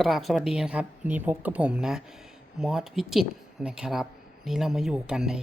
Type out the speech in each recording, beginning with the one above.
กราบสวัสดีนะครับวันนี้พบกับผมนะมอสพิจิตนะครับ นี่เรามาอยู่กันใน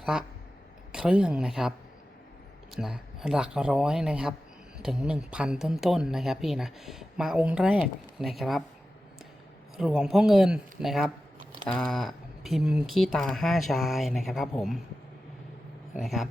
พระเครื่องนะครับนะหลักร้อยนะครับ ถึง 1,000 ต้นๆนะครับพี่นะมาองค์แรกนะครับ หลวงพ่อเงินนะครับพิมพ์ขี้ตาห้าชายนะครับผมนะครับ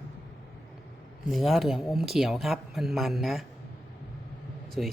เนื้อเหลืองอมเขียวครับมันๆนะ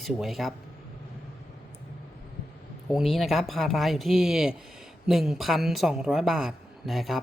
สวยๆครับ องค์นี้นะครับพาราอยู่ที่ 1,200 บาทนะครับ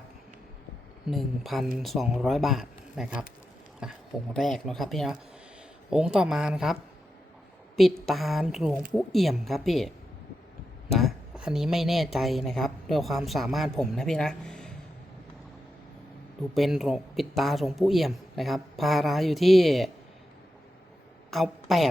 1,200 บาทนะครับอะองค์แรกนะครับพี่นะองค์ต่อมานะครับ ปิดตาหลวงปู่เอี่ยมครับพี่นะอันนี้ไม่แน่ใจนะครับด้วยความสามารถผมนะพี่นะดูเป็นปิดตาหลวงปู่เอี่ยมนะครับพาราอยู่ที่เอา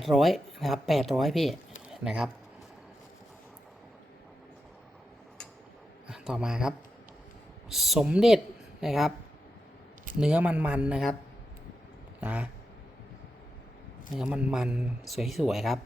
800 นะครับ 800 พี่นะครับอะ ต่อมาครับ สมเด็จนะครับ เนื้อมันๆนะครับนะเนื้อมันๆสวยๆครับ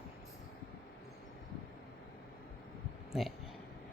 นี่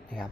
นะครับ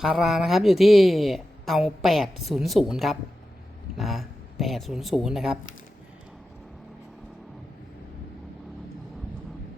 พารานะครับอยู่ที่เอา 800 ครับนะ800 นะครับ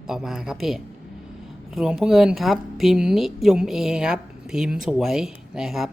ต่อมาครับพี่หลวงพ่อเงินครับ พิมพ์นิยมเอครับ พิมพ์สวยนะครับ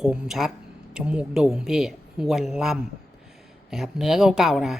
คมชัด จมูกโด่งพี่อ้วนล่ำนะครับ เนื้อเก่าๆนะ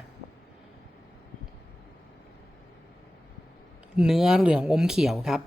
เนื้อเหลืองอมเขียวครับ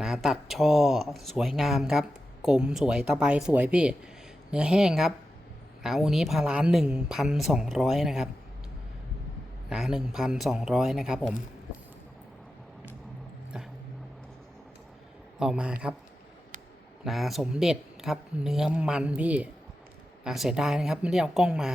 นะตัดช่อสวยงามครับ กลมสวยตะไบสวยพี่ เนื้อแห้งครับนะวันนี้พาร้านหนึ่งพันสองร้อยนะครับนะหนึ่งพันสองร้อยนะครับผมต่อมาครับ นะสมเด็จครับเนื้อมันพี่อะเสียดายนะครับไม่ได้เอากล้องมา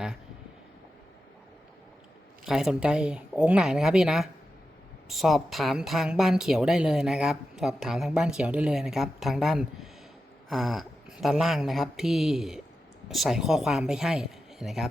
นะใครสนใจองค์ไหนนะครับพี่นะ สอบถามทางบ้านเขียวได้เลยนะครับ สอบถามทางบ้านเขียวได้เลยนะครับ ทางด้านอ่าด้านล่างนะครับที่ใส่ข้อความไปให้นะครับ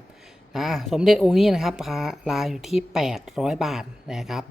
นะสมเด็จองค์นี้นะครับพาลาอยู่ที่ 800 บาทนะครับ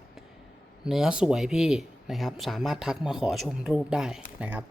เนื้อสวยพี่นะครับ สามารถทักมาขอชมรูปได้นะครับ อ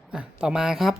ะ ต่อมาครับ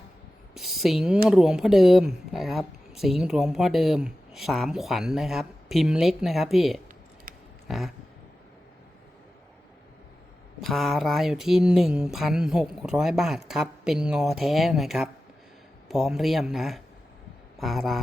สิงห์หลวงพ่อเดิมนะครับ สิงห์หลวงพ่อเดิมสามขวัญนนะครับ พิมพ์เล็กนะครับพี่นะพาราอยู่ที่ 1,600 บาทครับ เป็นงอแท้นะครับ พร้อมเรียมนะ พารา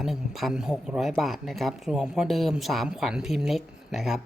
1,600 บาทนะครับหลวงพ่อเดิม 3 ขวัญพิมพ์เล็กนะครับ